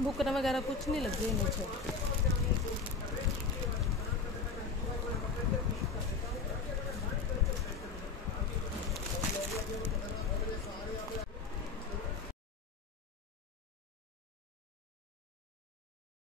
ਬੁੱਕਰਾਂ ਵਗੈਰਾ ਕੁਝ ਨਹੀਂ ਲੱਗੇ ਇਹਨੇ 'ਚ